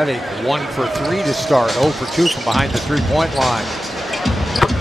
Redick, one for three to start, 0 for two from behind the three-point line.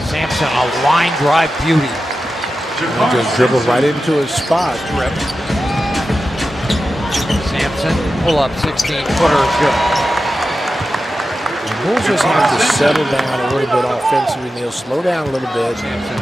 Sampson, a line drive beauty. He just dribbled right into his spot. Sampson, pull up 16 footer, good. Bulls just have to settle down a little bit offensively. They'll slow down a little bit. Sampson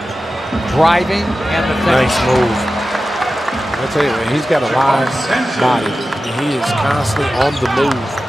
driving and the finish. Nice move. I'll tell you, man, he's got a live body. And he is constantly on the move.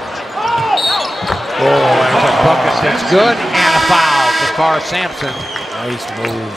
Oh, and a bucket that's good and a foul. JaKarr Sampson. Nice move.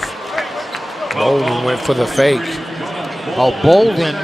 Bolden went for the fake. Oh, Bolden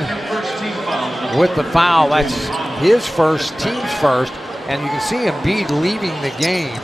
with the foul. That's his first, team's first. And you can see Embiid leaving the game.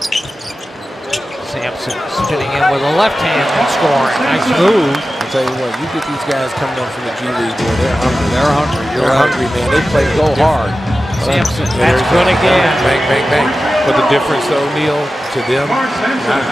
Sampson spinning in with a left hand and scoring. Nice move. I tell you what, you get these guys coming up from the G League, boy, they're hungry. They're hungry. You're They're hungry, man. They play Go different. hard. Sampson, that's there's good that. again. Bang, bang, bang. But the difference, though, Neil, to them, I,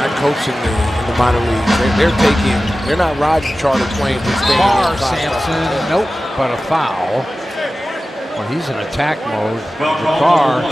I coach in the, in the minor leagues. They, they're taking, they're not riding charter planes and staying in Bar the class. Sampson, nope, but a foul. Well, he's in attack mode. JaKarr,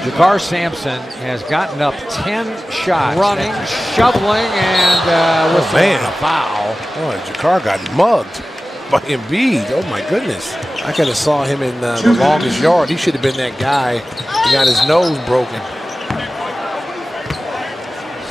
JaKarr Sampson has gotten up 10 shots. Running, shoveling, and uh, with man. a foul. Oh, JaKarr got mugged by Embiid. Oh my goodness! I could have saw him in uh, the longest yard. He should have been that guy. He got his nose broken.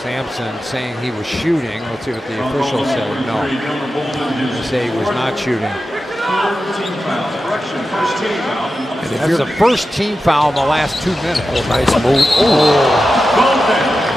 Sampson saying he was shooting. Let's see what the official said. No, they say he was not shooting. And if That's the first team foul in the last two minutes. oh, nice move. Oh,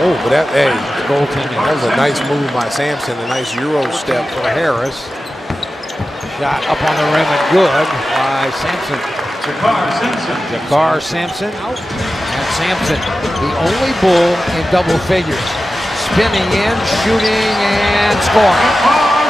oh, but that hey, Goaltending. that was a nice move by Sampson. A nice euro step. for Harris. Shot up on the rim and good by Sampson. JaKarr Sampson. And Sampson, the only bull in double figures. Spinning in, shooting, and scoring.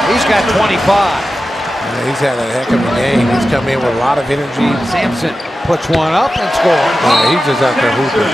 He's got 25. Yeah, he's had a heck of a game. He's come in with a lot of energy. Sampson puts one up and scores. Yeah, he's just out there hooping.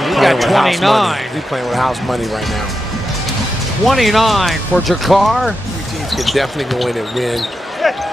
He's Playing got with house 29. He's playing with house money right now. 29 for JaKarr. Teams can definitely go in and win.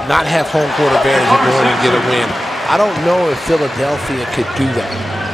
Not have home court advantage and go in and get a win. I don't know if Philadelphia could do that.